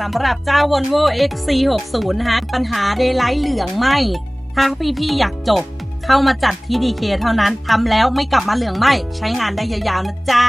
สำหรับเจ้า Volvo XC60 นะคะปัญหาเดย์ไลท์เหลืองไหมถ้าพี่ๆอยากจบ เข้ามาจัดที่ DK เท่านั้นทำแล้วไม่กลับมาเหลืองไหมใช้งานได้ยาวๆนะจ๊ะ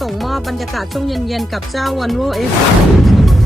ส่งมอบบรรยากาศช่วงเย็นๆ กับเจ้า Volvo X60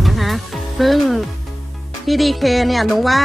นะคะ ซึ่งที่ DK เนี่ยหนูว่า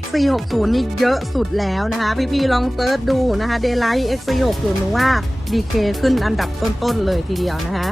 XC60 นี่เยอะสุดแล้วนะคะ พี่ๆ ลองเซิร์ชดูนะคะ Daylight XC60 หนูว่า DK ขึ้นอันดับต้นๆ เลยทีเดียวนะคะ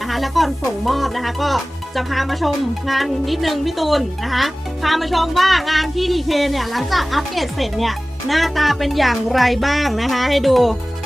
นะคะแล้วก่อนส่งมอบนะคะ ก็จะพามาชมงานนิดนึงพี่ตูนนะคะ พามาชมว่างานที่ดีเคเนี่ยหลังจากอัปเกรดเสร็จเนี่ย หน้าตาเป็นอย่างไรบ้างนะคะ ให้ดู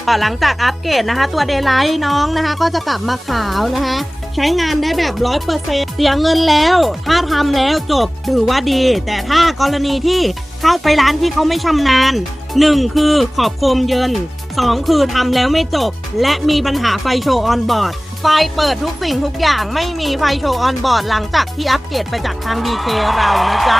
ก่อนหลังจากอัปเกรดนะคะ ตัวเดย์ไลท์น้องนะคะ ก็จะกลับมาขาวนะคะ ใช้งานได้แบบร้อยเปอร์เซ็นเสียเงินแล้ว ถ้าทำแล้วจบถือว่าดี แต่ถ้ากรณีที่เข้าไปร้านที่เขาไม่ชำนาญ 1 คือขอบโคมเยิน 2 คือทำแล้วไม่จบ และมีปัญหาไฟโชว์ออนบอร์ด ไฟเปิดทุกสิ่งทุกอย่างไม่มีไฟโชว์ออนบอร์ดหลังจากที่อัปเกรดไปจากทาง DK เรานะจ๊ะ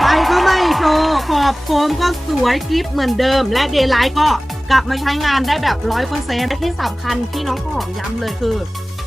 ไฟก็ไม่โชว์ ขอบโคมก็สวยกริปเหมือนเดิม และเดย์ไลท์ก็กลับมาใช้งานได้แบบ100%และที่สำคัญที่น้องข้าวหอมย้ำเลยคือ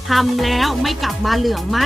ทำแล้วไม่กลับมาเหลืองไหม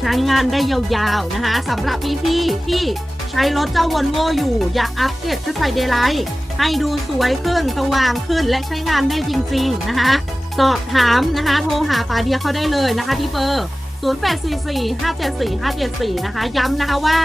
ใช้งานได้ยาวๆนะคะสำหรับพี่ๆที่ใช้รถเจ้าวอลโวอยู่ อยากอัปเกรดขึ้นไปเดย์ไลท์ให้ดูสวยขึ้นสว่างขึ้นและใช้งานได้จริง ๆ นะคะ สอบถามนะคะ โทรหาป๋าเดียเขาได้เลยนะคะ ที่เบอร์ 0844574574 นะคะ ย้ำนะคะว่า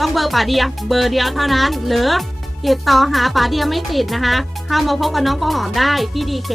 ต้องเบอร์ป๋าเดียเบอร์เดียวเท่านั้น หรือติดต่อหาป๋าเดียไม่ติดนะคะ เข้ามาพบกับน้องข้าวหอมได้ที่ดีเค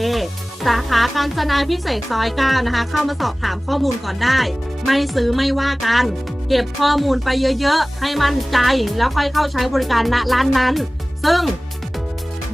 สาขาการจนาพิเศษซอย9นะคะ เข้ามาสอบถามข้อมูลก่อนได้ ไม่ซื้อไม่ว่ากัน เก็บข้อมูลไปเยอะๆ ให้มั่นใจ แล้วค่อยเข้าใช้บริการณร้านนั้น ซึ่ง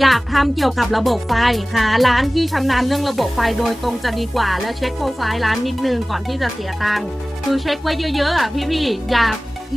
อยากทำเกี่ยวกับระบบไฟหาร้านที่ชำนาญเรื่องระบบไฟโดยตรงจะดีกว่า และเช็คโปรไฟล์ร้านนิดนึงก่อนที่จะเสียตังค์คือเช็คไว้เยอะๆอะพี่ๆอย่า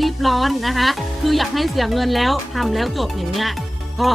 รีบร้อนนะคะ คืออยากให้เสียเงินแล้วทำแล้วจบอย่างเงี้ยก็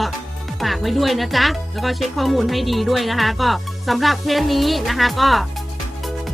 ฝากไว้ด้วยนะจ๊ะ แล้วก็เช็คข้อมูลให้ดีด้วยนะคะ ก็สำหรับเคสนี้นะคะก็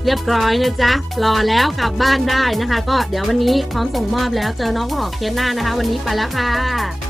เรียบร้อยนะจ๊ะ รอแล้วกลับบ้านได้นะคะ ก็เดี๋ยววันนี้พร้อมส่งมอบแล้วเจอน้องหอมเคสหน้านะคะ วันนี้ไปแล้วค่ะ